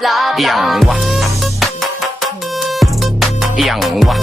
blah อหย่าง blah. วะอหย่างวะ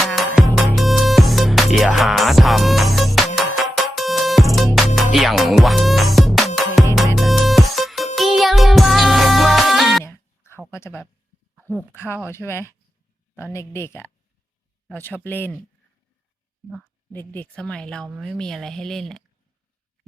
ยาอันนี้อย่าหาทำอหย่างวะเคยเล่นไหมตอนนี้ Yang wah. เนี่ยเขาก็จะแบบหุบเข้าใช่ไหมตอนเด็กๆอะ่ะ เราชอบเล่นเนาะเด็กๆสมัยเรามันไม่มีอะไรให้เล่นแหละ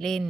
เล่น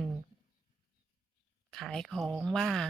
ขายของบ้าง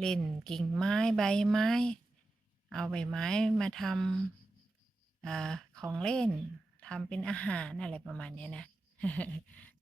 เล่นกิ่งไม้ใบไม้ เอาใบไม้มาทำอของเล่นทำเป็นอาหารอะไรประมาณนี้นะ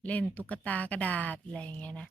เล่นตุ๊กตากระดาษอะไรอย่างเงี้ยนะ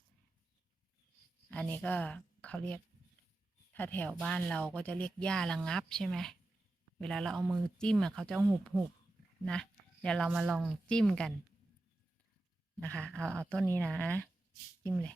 อันนี้ก็เขาเรียก ถ้าแถวบ้านเราก็จะเรียกหญ้าระงับใช่ไหม เวลาเราเอามือจิ้มเขาจะหุบหุบนะ เดี๋ยวเรามาลองจิ้มกันนะคะ เอาเอาต้นนี้นะ จิ้มเลย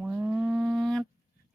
มืด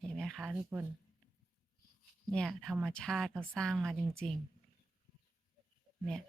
เห็นไหมคะทุกคน เนี่ย ธรรมชาติเขาสร้างมาจริง ๆ เนี่ย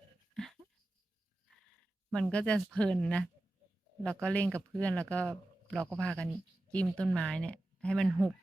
มันก็จะเพลินนะแล้วก็เล่นกับเพื่อนแล้วก็เราก็พากันจิ้มต้นไม้เนี่ย ให้มันหุบ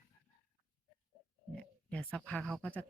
เนี่ยเดี๋ยวสักพักเขาก็จะ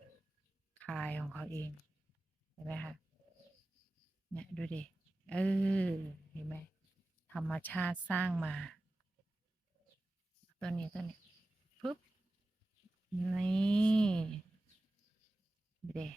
คลายของเขาเอง เห็นไหมคะเนี่ยดูดิเออเห็นไหมธรรมชาติสร้างมา ตัวนี้ตัวนี้ปุ๊บ นี่ดูดิ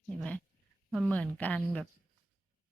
เห็นไหมมันเหมือนการแบบ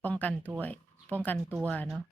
ป้องกันตัว ป้องกันตัวเนาะ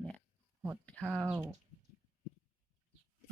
เนี่ยหดเข้า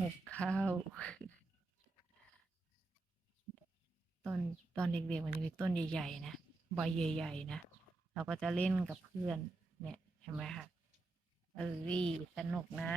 หกเข้า ตอนตอนเด็กๆมันจะมีต้นใหญ่ๆนะใบใหญ่ๆนะเราก็จะเล่นกับเพื่อน เนี่ยเห็นไหมคะเออสนุกนะ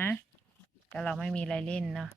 แต่เราไม่มีอะไรเล่นเนาะ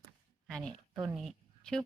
อันนี้ต้นนี้ชึบ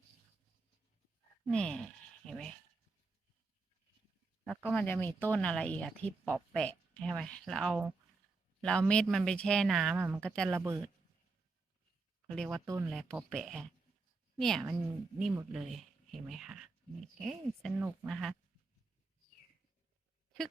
เนี่ยเห็นไหม แล้วก็มันจะมีต้นอะไรอีกอะที่ปอบแปะใช่ไหมเราเอาเราเม็ดมันไปแช่น้ำอะมันก็จะระเบิดเขาเรียกว่าต้นอะไรปอแปะ เนี่ยมันนี่หมดเลยเห็นไหมคะนี่เอ๊สนุกนะคะชึก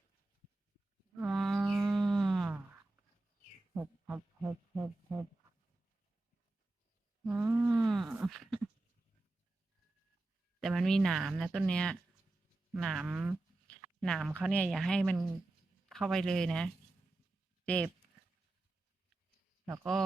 อ๋อหุบหุบหุบหุบหุบอืมแต่มันมีหนามนะต้นเนี้ยหนาม หนามเขาเนี่ย อย่าให้มันเข้าไปเลยนะ เจ็บ แล้วก็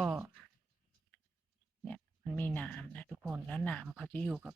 เนี่ย มันมีหนามนะทุกคนแล้วหนามเขาจะอยู่กับ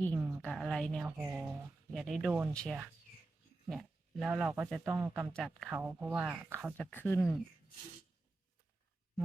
กิ่งกับอะไรเนี่ยโอ้โหอย่าได้โดนเชียร์เนี่ย แล้วเราก็จะต้องกำจัดเขาเพราะว่าเขาจะขึ้น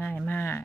ง่ายมาก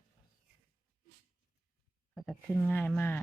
เขาจะขึ้นง่ายมาก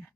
นะ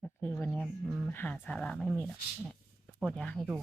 ก็คือวันนี้มันหาสาระไม่มีหรอกเนี่ย ทุกคนอยาให้ดู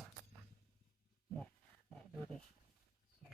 เนี่ยเนี่ยดูดิ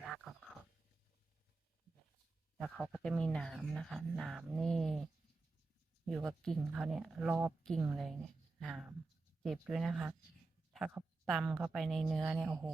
รากของเขา แล้วเขาก็จะมีหนามนะคะหนามนี่ อยู่กับกิ่งเขาเนี่ย รอบกิ่งเลยเนี่ยหนามเจ็บด้วยนะคะ ถ้าเขาตำเข้าไปในเนื้อเนี่ยโอ้โห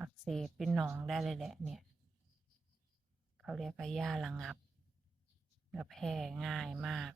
อักเสบเป็นหนองได้เลยแหละ เนี่ยเขาเรียกว่าหญ้าระงับ แล้วแพร่ง่ายมาก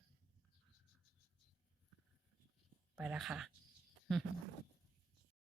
ไปแล้วค่ะ